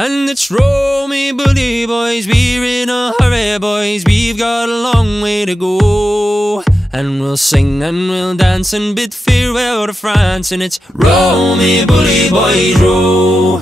And it's roll me bully boys, we're in a hurry boys, we've got a long way to go. And we'll sing and we'll dance and bid farewell to France, and it's roll me bully boys, row.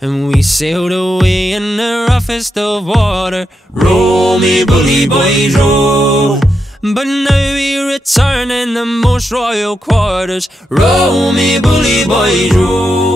And we sailed away in the roughest of water, roll me bully boys, row. But now we return in the most royal quarters, roll me bully boys, row.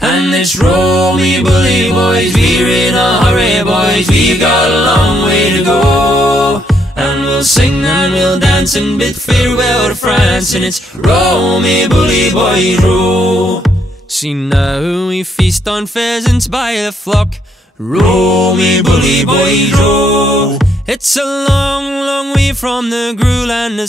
And this roll me bully boys, we're in a hurry boys, we've got a long way to go. And we'll sing and we'll dance and bid farewell to France, and it's roll me bully boys, roll. See now we feast on pheasants by the flock, roll me bully boys, roll. It's a long, long way from the gruel and the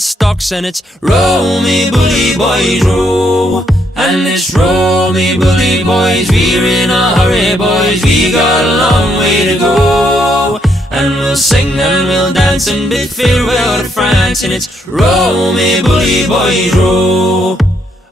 stocks, and it's roll me bully boys, roll. And roll me bully boys, we're in a hurry boys, we got a long way to go. And we'll sing and we'll dance and bid farewell to France, and it's roll me bully boys, roll.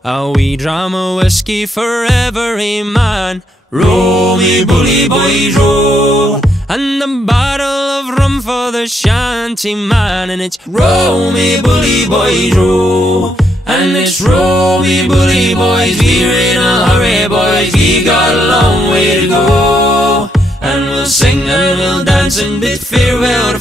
A wee dram of whiskey for every man, roll me bully boys, roll. And a bottle of rum for the shanty man, and it's roll me bully boys, roll. And it's roll me bully boys, we're in a hurry boys, we got a long way to go. And we'll sing and we'll dance and bid farewell to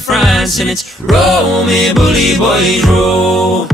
France, and it's roll me bully boys, roll.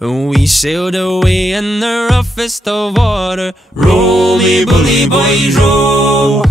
We sailed away in the roughest of water, roll me bully boys, roll.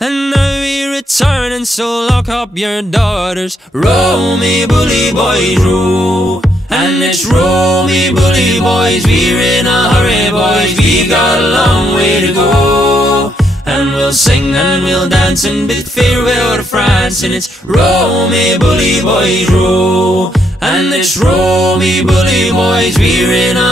And now we return, and so lock up your daughters, roll me bully boys, roll. And it's roll me bully boys, we're in a hurry boys, we've got a long way to go. And we'll sing and we'll dance and bid farewell to France, and it's roll me bully boys, roll. And it's roll me bully boys, we're in a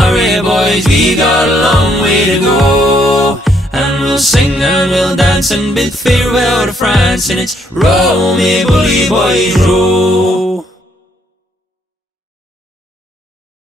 hurry boys, we got a long way to go. And we'll sing and we'll dance and bid farewell to France, and it's roll me bully boys, roll.